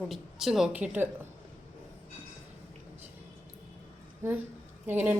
കുടിച്ച് നോക്കിയിട്ട്. എങ്ങനെ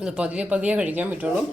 ഇത് പതിയെ പതിയെ കഴിക്കാൻ പറ്റുള്ളൂ.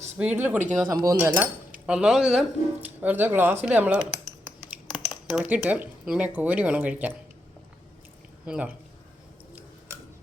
സ്പീഡിൽ കുടിക്കുന്ന സംഭവമൊന്നുമല്ല. ഒന്നാമത് ഇത് വെറുതെ ഗ്ലാസ്സിൽ നമ്മൾ ഇളക്കിയിട്ട് ഇങ്ങനെ കോരി വേണം കഴിക്കാൻ.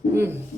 ഉം.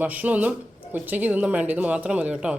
ഭക്ഷണമൊന്നും ഉച്ചയ്ക്ക് ഇതൊന്നും വേണ്ട ഇത് മാത്രം മതി കേട്ടോ.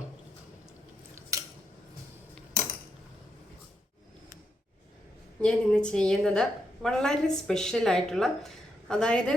ഞാൻ ഇന്ന് ചെയ്യുന്നത് വളരെ സ്പെഷ്യലായിട്ടുള്ള അതായത്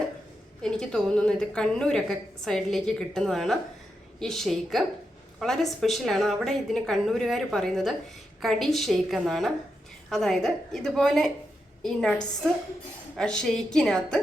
എനിക്ക് തോന്നുന്നു ഇത് കണ്ണൂരൊക്കെ സൈഡിലേക്ക് കിട്ടുന്നതാണ് ഈ ഷെയ്ക്ക് വളരെ സ്പെഷ്യലാണ് അവിടെ ഇതിന് കണ്ണൂരുകാർ പറയുന്നത് കടി ഷെയ്ക്ക് എന്നാണ്. അതായത് ഇതുപോലെ ഈ നട്ട്സ് ആ ഷെയ്ക്കിനകത്ത്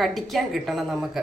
കടിക്കാൻ കിട്ടണം നമുക്ക്.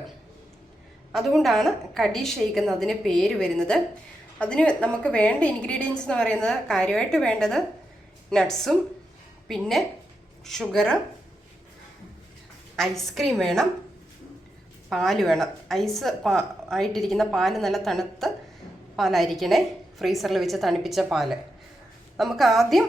അതുകൊണ്ടാണ് കടി ഷെയ്ക്ക് എന്നതിന് പേര് വരുന്നത്. അതിന് നമുക്ക് വേണ്ട ഇൻഗ്രീഡിയൻസ് എന്ന് പറയുന്നത് കാര്യമായിട്ട് വേണ്ടത് നട്ട്സും പിന്നെ ഷുഗർ ഐസ്ക്രീം വേണം പാൽ വേണം. ഐസ് പാ ആയിട്ടിരിക്കുന്ന പാൽ നല്ല തണുത്ത പാലായിരിക്കണേ. ഫ്രീസറിൽ വെച്ച് തണുപ്പിച്ച പാൽ നമുക്ക് ആദ്യം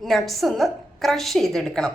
നട്ട്സ് ഒന്ന് ക്രഷ് ചെയ്തെടുക്കണം.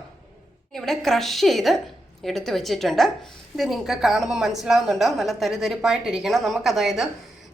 ഇവിടെ ക്രഷ് ചെയ്ത് എടുത്ത് വെച്ചിട്ടുണ്ട്. ഇത് നിങ്ങൾക്ക് കാണുമ്പോൾ മനസ്സിലാവുന്നുണ്ടോ? നല്ല തരിതരിപ്പായിട്ടിരിക്കണം. നമുക്കതായത്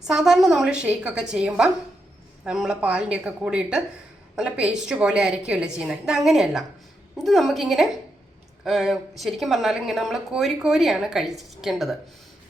സാധാരണ നമ്മൾ ഷേക്കൊക്കെ ചെയ്യുമ്പം നമ്മൾ പാലിന്റെയൊക്കെ കൂടിയിട്ട് നല്ല പേസ്റ്റ് പോലെ അരയ്ക്കുകയല്ലേ ചെയ്യുന്നത്. ഇത് അങ്ങനെയല്ല. ഇത് നമുക്കിങ്ങനെ ശരിക്കും പറഞ്ഞാൽ ഇങ്ങനെ നമ്മൾ കോരി കോരിയാണ് കഴിക്കേണ്ടത്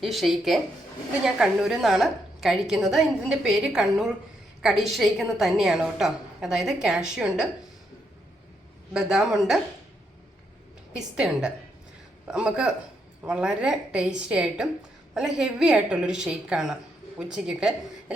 ഈ ഷെയ്ക്ക് ഇത് ഞാൻ കണ്ണൂരിൽ നിന്നാണ് കഴിക്കുന്നത്. ഇതിന്റെ പേര് കണ്ണൂർ കടി ഷെയ്ക്ക് എന്ന് തന്നെയാണ് കേട്ടോ. അതായത് കാഷ്യൂ ഉണ്ട് ബദാമുണ്ട് പിസ്തയുണ്ട്. നമുക്ക് വളരെ ടേസ്റ്റി ആയിട്ടും നല്ല ഹെവി ആയിട്ടുള്ളൊരു ഷേക്കാണ് ഉച്ചയ്ക്കൊക്കെ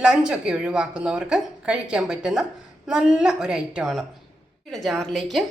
ലഞ്ചൊക്കെ ഒഴിവാക്കുന്നവർക്ക് കഴിക്കാൻ പറ്റുന്ന നല്ല ഒരു ഐറ്റമാണ് ഒരു ജാറിലേക്ക്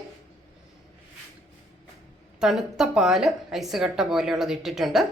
തണുത്ത പാൽ ഐസ് കട്ട പോലെയുള്ളത് ഇട്ടിട്ടുണ്ട്.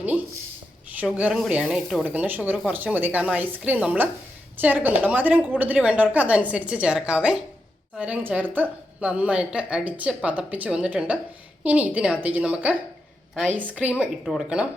ഇനി ഷുഗറും കൂടിയാണ് ഇട്ട് കൊടുക്കുന്നത്. ഷുഗർ കുറച്ച് മതി. കാരണം ഐസ്ക്രീം നമ്മൾ ചേർക്കുന്നുണ്ട്. മധുരം കൂടുതൽ വേണ്ടവർക്ക് അതനുസരിച്ച് ചേർക്കാവേ. സാരം ചേർത്ത് നന്നായിട്ട് അടിച്ച് പതപ്പിച്ച് വന്നിട്ടുണ്ട്. ഇനി ഇതിനകത്തേക്ക് നമുക്ക് ഐസ്ക്രീം ഇട്ട് കൊടുക്കണം.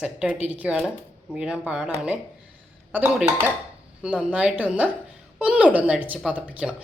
സെറ്റായിട്ടിരിക്കുവാണ് വീഴാൻ പാടാണ്. അതും കൂടി ഇട്ട് നന്നായിട്ടൊന്ന് ഒന്നുകൂടെ ഒന്ന് അടിച്ച് പതപ്പിക്കണം.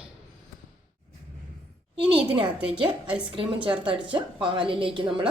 ഇനി ഇതിനകത്തേക്ക് ഐസ്ക്രീമും ചേർത്തടിച്ച് പാലിലേക്ക് നമ്മൾ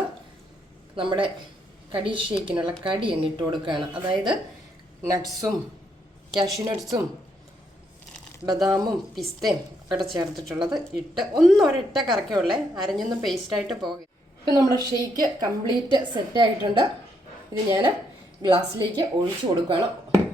നമ്മുടെ കടി ഷേക്കിനുള്ള കടി ഇട്ട് കൊടുക്കുകയാണ്. അതായത് നട്ട്സും കാഷ്യൂ നട്ട്സും ബദാമും പിസ്തയും ഒക്കെ ചേർത്തിട്ടുള്ളത്. ഇട്ട് ഒന്ന് ഒരൊറ്റ കറക്കുള്ളേ അരഞ്ഞൊന്നും പേസ്റ്റായിട്ട് പോകും ഇപ്പം നമ്മുടെ ഷേക്ക് കംപ്ലീറ്റ് സെറ്റ് ആയിട്ടുണ്ട്. ഇത് ഞാൻ ഗ്ലാസ്സിലേക്ക് ഒഴിച്ചു കൊടുക്കുകയാണ്.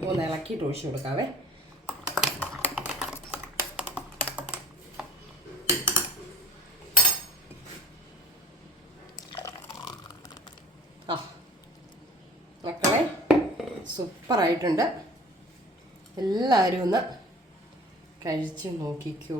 ഒന്ന് ഇളക്കിയിട്ട് ഒഴിച്ചു കൊടുക്കാവേ. ആ മക്കളെ സൂപ്പറായിട്ടുണ്ട് എല്ലാവരും ഒന്ന് കഴിച്ച് നോക്കിക്കോ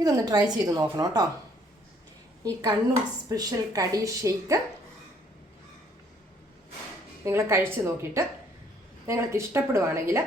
ഇതൊന്ന് ട്രൈ ചെയ്ത് നോക്കണം കേട്ടോ. ഈ കണ്ണൂർ സ്പെഷ്യൽ കടി ഷേക്ക് നിങ്ങൾ കഴിച്ചു നോക്കിയിട്ട് നിങ്ങൾക്ക് ഇഷ്ടപ്പെടുവാണെങ്കിൽ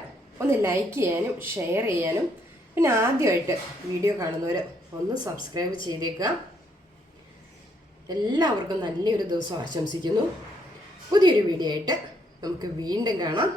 ഒന്ന് ലൈക്ക് ചെയ്യാനും ഷെയർ ചെയ്യാനും. പിന്നെ ആദ്യമായിട്ട് വീഡിയോ കാണുന്നവർ ഒന്ന് സബ്സ്ക്രൈബ് ചെയ്തേക്കുക. എല്ലാവർക്കും നല്ലൊരു ദിവസം ആശംസിക്കുന്നു. പുതിയൊരു വീഡിയോ ആയിട്ട് നമുക്ക് വീണ്ടും കാണാം.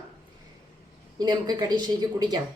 ഇനി നമുക്ക് കടീഷയ്ക്ക് കുടിക്കാം.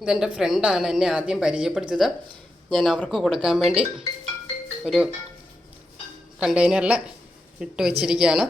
ഇതെന്റെ ഫ്രണ്ടാണ് എന്നെ ആദ്യം പരിചയപ്പെടുത്തിയത്. ഞാൻ അവർക്ക് കൊടുക്കാൻ വേണ്ടി ഒരു കണ്ടെയ്നറിൽ ഇട്ട് വെച്ചിരിക്കുകയാണ്.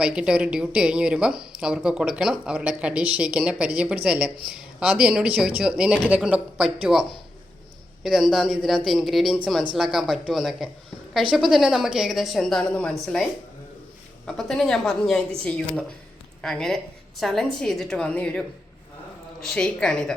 വൈകിട്ട് അവർ ഡ്യൂട്ടി കഴിഞ്ഞ് വരുമ്പം അവർക്ക് കൊടുക്കണം. അവരുടെ കടി ഷേക്ക് എന്നെ പരിചയപ്പെടുത്തതല്ലേ ആദ്യം എന്നോട് ചോദിച്ചു നിനക്ക് ഇതൊക്കെ കൊണ്ട് പറ്റുമോ ഇതെന്താന്ന്? ഇതിനകത്ത് ഇൻഗ്രീഡിയൻസ് മനസ്സിലാക്കാൻ പറ്റുമോ എന്നൊക്കെ. കഴിച്ചപ്പോൾ തന്നെ നമുക്ക് ഏകദേശം എന്താണെന്ന് മനസ്സിലായി. അപ്പോൾ തന്നെ ഞാൻ പറഞ്ഞു ഞാൻ ഇത് ചെയ്യുമെന്ന് അങ്ങനെ ചലഞ്ച് ചെയ്തിട്ട് വന്ന ഒരു ഷെയ്ക്കാണിത്